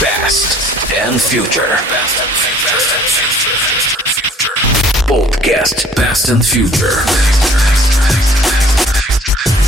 Past and Future. Podcast Past and Future.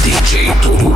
DJ Toru.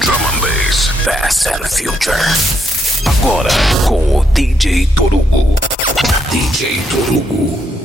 Drum and Bass. Past and Future. Agora com o DJ Torugo. DJ Torugo.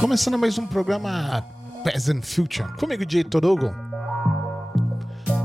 Começando mais um programa Peasant Future. Comigo, DJ Torugo.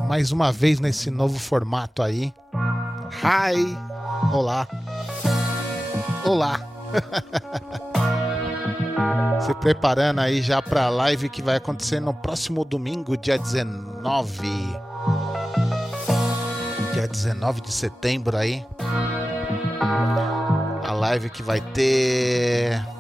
Mais uma vez nesse novo formato aí. Hi! Olá! Olá! Se preparando aí já pra live que vai acontecer no próximo domingo, dia 19. Dia 19 de setembro aí. A live que vai ter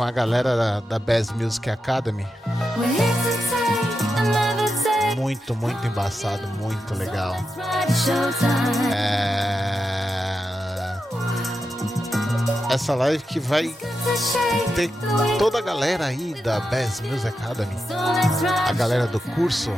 com a galera da, da Bass Music Academy. Muito, muito embaçado, muito legal. É... Essa live que vai ter toda a galera aí da Bass Music Academy, a galera do curso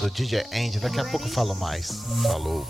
do DJ Andy. Daqui a pouco eu falo mais. Falou.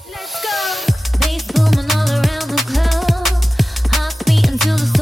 Showtime.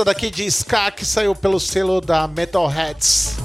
Essa daqui de Ska que saiu pelo selo da Metalheads.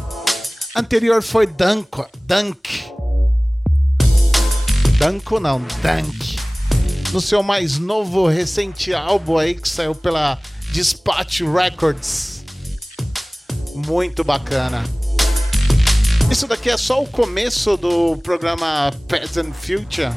Anterior foi Dunk. Dunk. Danko não, Dunk. No seu mais novo, recente álbum aí que saiu pela Dispatch Records. Muito bacana. Isso daqui é só o começo do programa Present Future.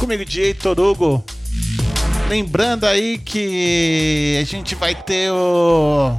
Comigo, DJ Torugo. Lembrando aí que a gente vai ter o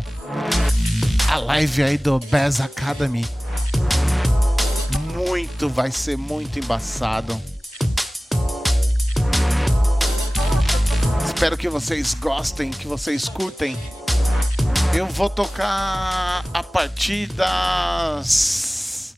a live aí do Bass Academy. Muito, vai ser muito embaçado. Espero que vocês gostem, que vocês curtem. Eu vou tocar a partir das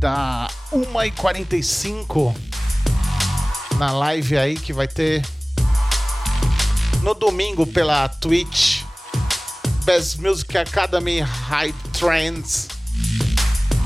da 1h45 na live aí que vai ter no domingo pela Twitch Best Music Academy High Trends.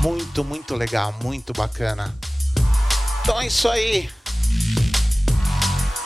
Muito, muito legal, muito bacana. Então é isso aí.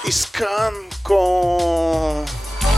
Scan com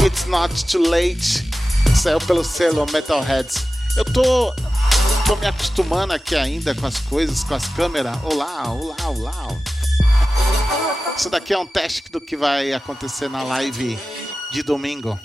It's Not Too Late. Saiu pelo selo Metalheads. Eu tô, tô me acostumando aqui ainda com as coisas, com as câmeras. Olá, olá, olá. Isso daqui é um teste do que vai acontecer na live de domingo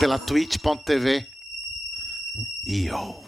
pela twitch.tv. Yo.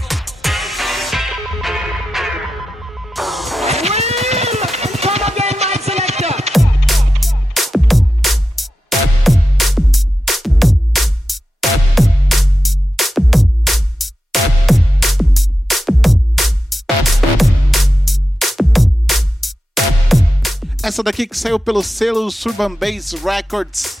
Essa daqui que saiu pelo selo Surban Bass Records.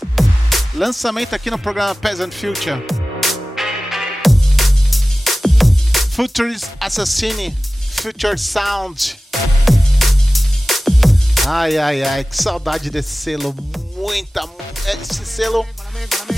Lançamento aqui no programa Peasant Future. Futurist Assassini, Future Sound. Ai, ai, ai, que saudade desse selo. Muita. Esse selo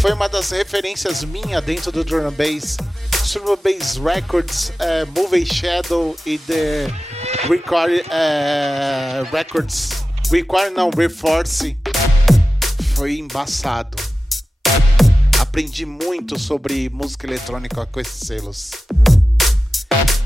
foi uma das referências minha dentro do drum bass. Surban Bass Records, uh, Movie Shadow e The Record uh, Records. Record não, Reforce. Foi embaçado. Aprendi muito sobre música eletrônica com esses selos.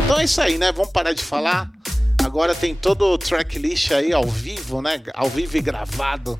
Então é isso aí, né? Vamos parar de falar. Agora tem todo o tracklist aí ao vivo, né? Ao vivo e gravado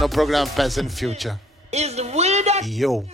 no programa Past and Future. E eu.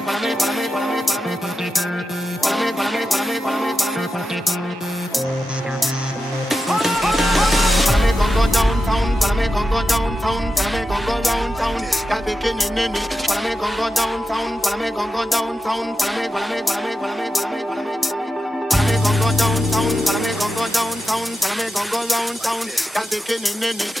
shaking in the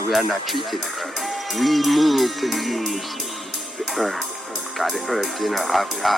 and we are not treating earth. We need to use the earth. Because the earth, you know,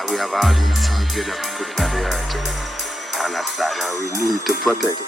we have all these seeds, you know, put on the earth, you know. Understand? And we need to protect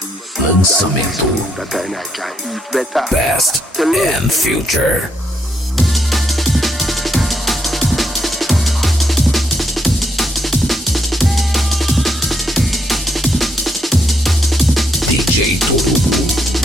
these seeds. And better and I can eat better. And future. DJ Torubu.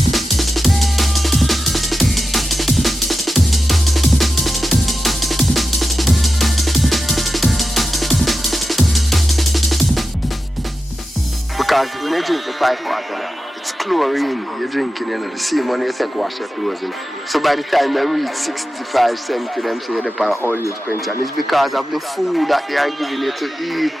One you take wash your in. So by the time they reach 65, 70, them say they're on all age pension. It's because of the food that they are giving you to eat.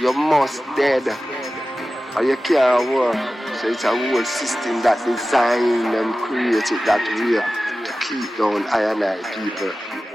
You must dead. Or you can't work. So it's a whole system that designed and created that way to keep down I people.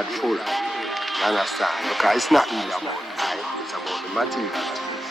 I full. You understand? Because it's not really about life, it's about the material things.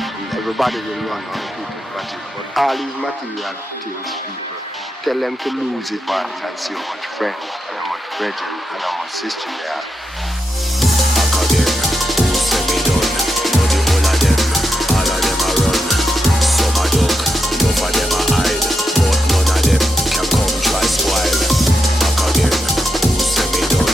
And everybody will run on people material. But all these material things, people, tell them to lose it, man, and see how much friend, how much brethren, and how much sister they are.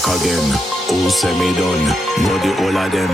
back again. Who say me done? Know the all of them,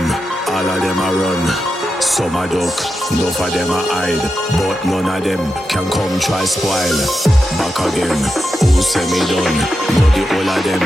all of them are run. Some are duck, no for them are hide, but none of them can come try spoil. Back again, who say me done? Know the all of them,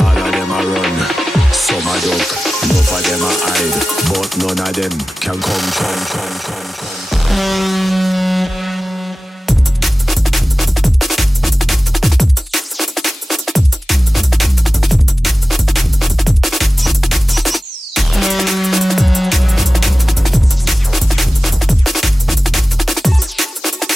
all of them are run. Some are duck, no for them are hide, but none of them can come, come, come, come, come.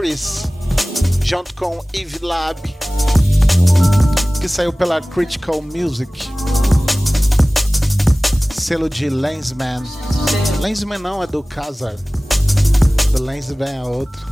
Paris, junto com Eve Lab, que saiu pela Critical Music. Selo de Lensman. Lensman não, é do Kazar. Do Lensman é outro.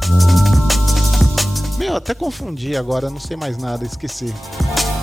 Meu, até confundi agora, não sei mais nada, esqueci.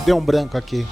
Deu um branco aqui.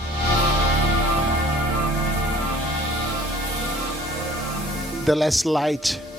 The Last Light.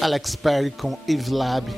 Alex Perry com Yves Lab.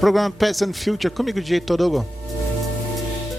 Programa Past and Future comigo, DJ Todogo.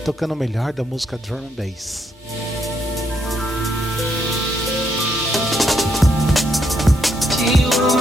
Tocando o melhor da música Drum and Bass.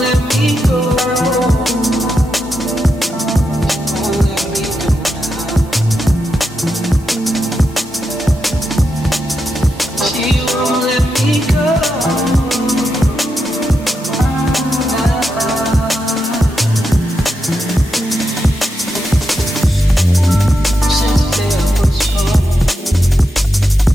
Let me go.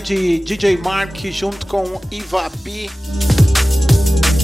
De DJ Mark junto com Iva B,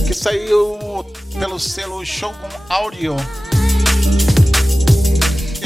que saiu pelo selo Shogun Audio.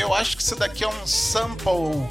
Eu acho que isso daqui é um sample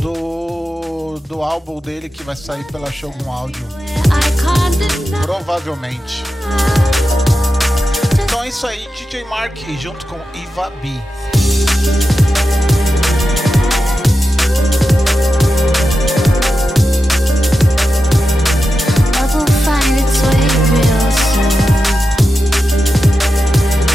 do, do álbum dele que vai sair pela Shogun Audio. Provavelmente. Então é isso aí, DJ Mark junto com Iva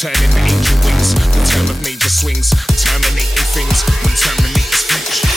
turning the angel wings. The term of major swings, terminating things when terminators flinch.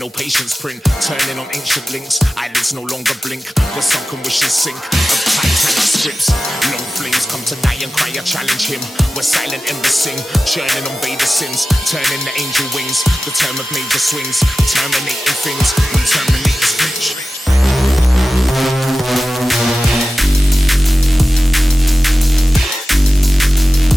Terminal patience print, turning on ancient links, eyelids no longer blink, where sunken wishes sink, of titanic scripts. Long flames come to die and cry, I challenge him, where silent embers sing, churning on Vader sins, turning the angel wings, the term of major swings, terminating things when terminators flinch. When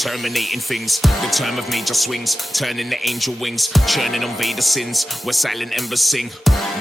terminating things. The term of major swings, turning the angel wings, churning on Vader sins, where silent embers sing.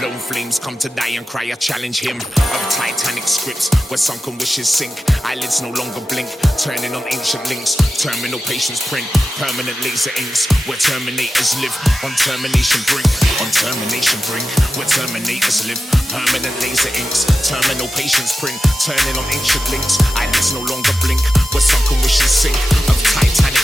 Lone flames come to die and cry, I challenge him. Of titanic scripts, where sunken wishes sink, eyelids no longer blink, turning on ancient links, terminal patience print, permanent laser inks, where terminators live, on termination brink, on termination brink, where terminators live, permanent laser inks, terminal patience print, turning on ancient links, eyelids no longer blink, where sunken wishes sink, of titanic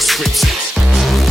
scripts.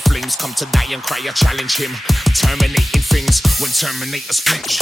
Flames come to die and cry, I challenge him. Terminating things when terminators flinch.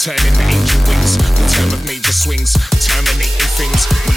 Turning the angel wings, the term of major swings, terminating things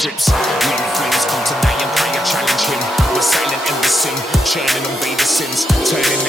relationships. Many flames come tonight and pray, I challenge him. We're silent in the sin, churning and the sins, turning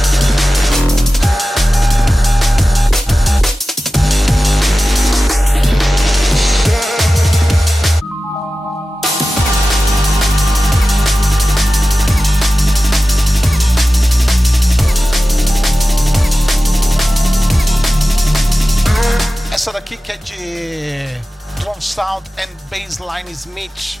Smith.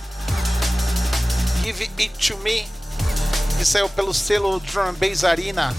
Give It To Me, que saiu pelo selo Drum Bass Arena.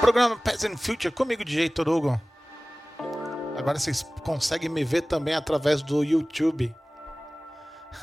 Programa Peasant Future comigo, DJ Torugo. Agora vocês conseguem me ver também através do YouTube.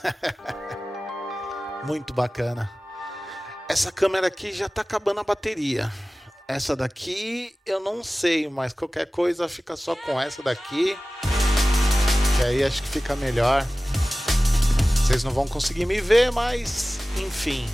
Muito bacana. Essa câmera aqui já tá acabando a bateria. Essa daqui eu não sei, mas qualquer coisa fica só com essa daqui. Que aí acho que fica melhor. Vocês não vão conseguir me ver, mas enfim.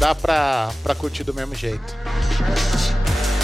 Dá pra, pra curtir do mesmo jeito.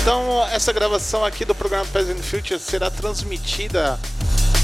Então, essa gravação aqui do programa Present Future será transmitida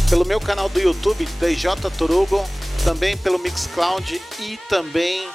pelo meu canal do YouTube, DJ Torugo, também pelo Mixcloud e também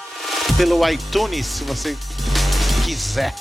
pelo iTunes, se você quiser.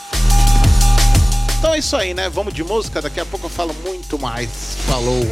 Então é isso aí, né? Vamos de música, daqui a pouco eu falo muito mais. Falou!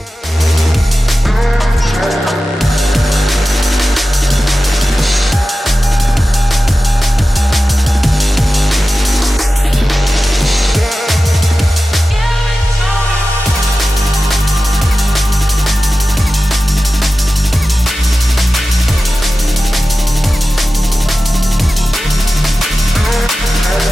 Sunshine.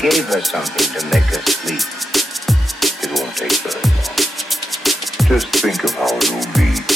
gave her something to make her sleep. It won't take very long. Just think of how it will be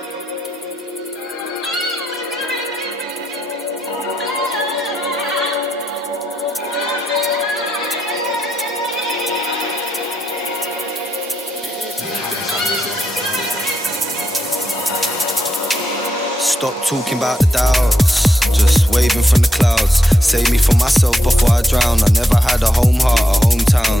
stop talking about the doubts. Just waving from the clouds. Save me from myself before I drown. I never had a home heart, a hometown.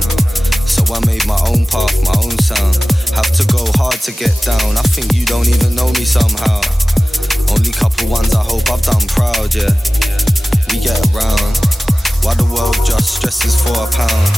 So I made my own path, my own sound. Have to go hard to get down. I think you don't even know me somehow. Only couple ones I hope I've done proud, yeah. We get around. Why the world just stresses for a pound?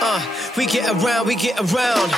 Uh, we get around, we get around.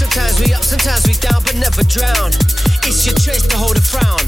Sometimes we up, sometimes we down, but never drown. It's your choice to hold a frown.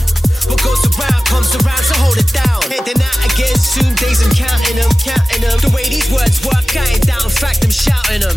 What goes around comes around, so hold it down. Heading out again soon, days I'm counting them, counting them. The way these words work, I ain't down, fact I'm shouting them.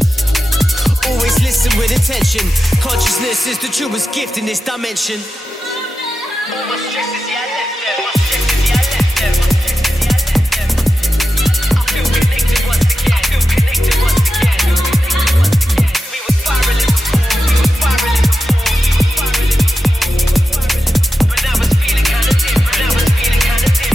Always listen with attention. Consciousness is the truest gift in this dimension. My stress is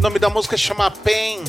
O nome da música chama Pen.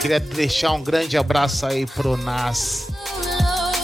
Queria deixar um grande abraço aí pro Nas.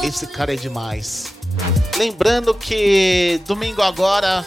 Esse cara é demais. Lembrando que domingo agora,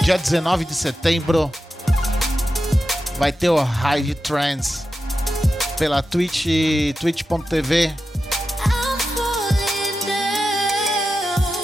dia 19 de setembro, vai ter o High Trends pela Twitch, twitch.tv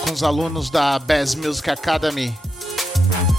com os alunos da Bass Music Academy.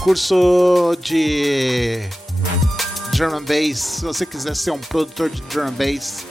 Curso de drum and bass. Se você quiser ser um produtor de drum and bass,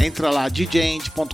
entra lá djend.com.br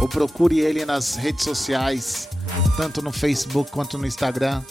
ou procure ele nas redes sociais, tanto no Facebook quanto no Instagram.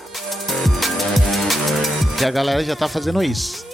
Que a galera já tá fazendo isso.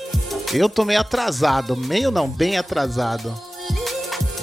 Eu tô meio atrasado, meio não, bem atrasado.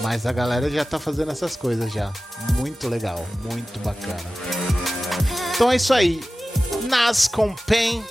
Mas a galera já tá fazendo essas coisas já. Muito legal, muito bacana. Então é isso aí. Nas com Pen.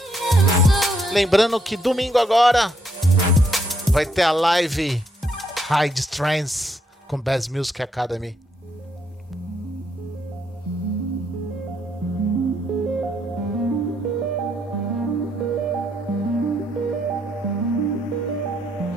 Lembrando que domingo agora vai ter a live High Trends com Bass Music Academy.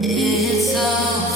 It's all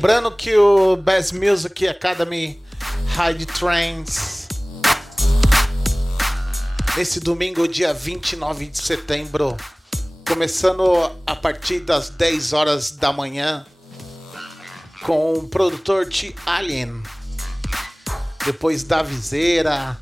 Lembrando que o Best Music Academy High Trains nesse domingo, dia 29 de setembro, começando a partir das 10 horas da manhã com o produtor T Alien. Depois da Viseira.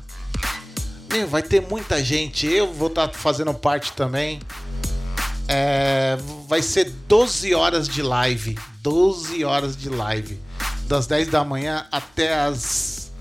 Meu, vai ter muita gente. Eu vou estar fazendo parte também. É, vai ser 12 horas de live. 12 horas de live. Das 10 da manhã até as.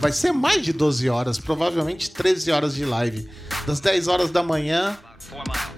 Vai ser mais de 12 horas, provavelmente 13 horas de live. Das 10 horas da manhã,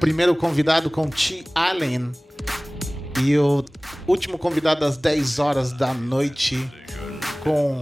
primeiro convidado com T. Allen. E o último convidado às 10 horas da noite com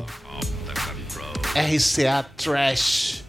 RCA Trash.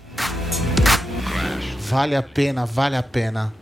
Vale a pena, vale a pena.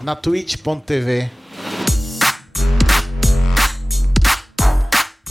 Na twitch.tv.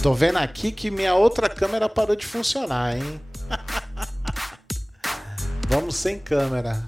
Tô vendo aqui que minha outra câmera parou de funcionar, hein? Vamos sem câmera.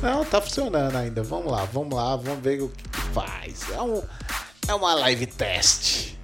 Não, tá funcionando ainda. Vamos lá, vamos lá, vamos ver o que, que faz. É, um, é uma live test.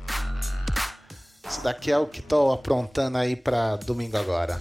Isso daqui é o que tô aprontando aí pra domingo agora.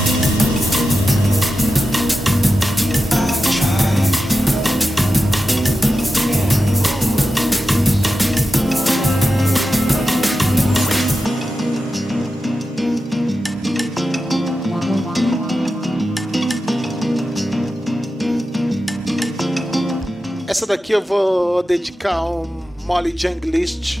Daqui eu vou dedicar ao Molly Junglist.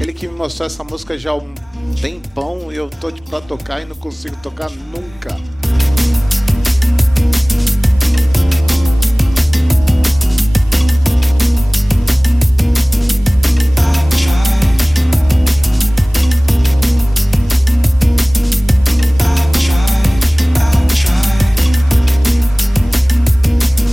Ele que me mostrou essa música já há um tempão e eu tô pra tocar e não consigo tocar nunca.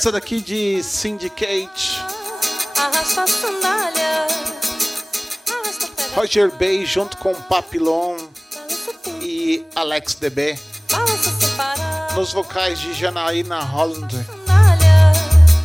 Essa daqui de Syndicate, Arrasta a sandália. Roger Bay junto com Papillon e Alex DB. Nos vocais de Janaína Holland.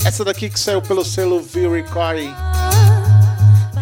Essa daqui que saiu pelo selo V Recording.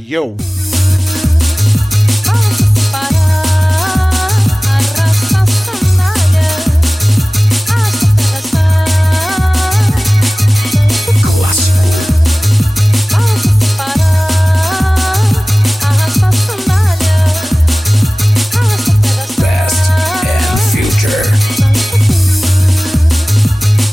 Yo!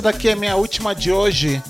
Essa daqui é minha última de hoje.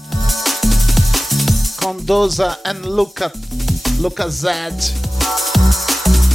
Com Doza and Luca, Luca Zed.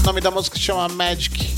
O nome da música chama Magic.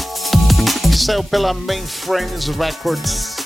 Saiu pela Mainframes Records.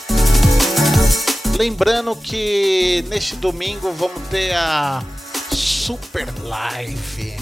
Lembrando que neste domingo vamos ter a Super Live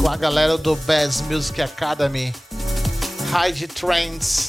com a galera do Bass Music Academy. Hide Trends.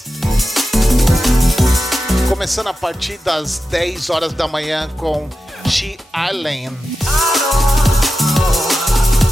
Começando a partir das 10 horas da manhã com G Island.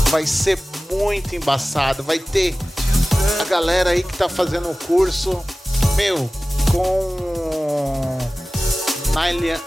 Vai ser muito embaçado. Vai ter a galera aí que tá fazendo o curso, meu, com Nile,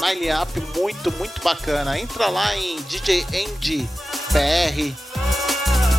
Nile Up muito, muito bacana. Entra lá em DJ Andy BR.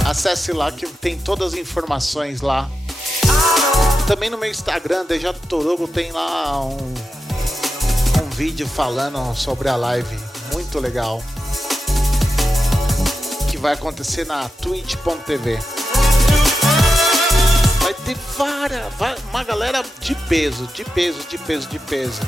Acesse lá que tem todas as informações lá. Também no meu Instagram, Deja Torugo, tem lá um, um vídeo falando sobre a live. Muito legal. Que vai acontecer na twitch.tv. Vai ter várias, uma galera de peso, de peso, de peso, de peso.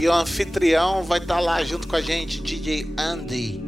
E o anfitrião vai estar lá junto com a gente, DJ Andy.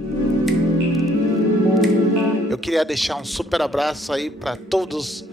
Queria deixar um super abraço aí para todos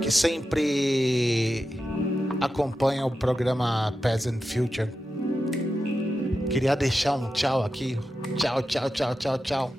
que sempre acompanham o programa Peasant Future. Queria deixar um tchau aqui. Tchau, tchau, tchau, tchau, tchau.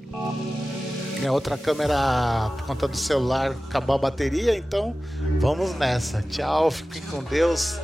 Minha outra câmera, por conta do celular, acabou a bateria, então vamos nessa. Tchau, fiquem com Deus.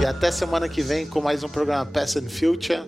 E até semana que vem com mais um programa Peasant Future.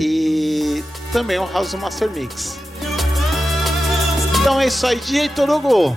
E também o House Master Mix. Então é isso aí, DJ Torugo.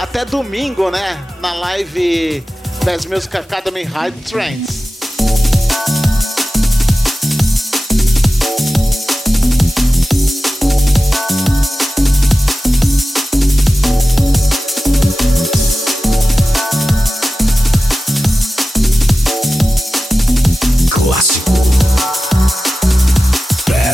Até domingo, né? Na live das Music Academy High Trends.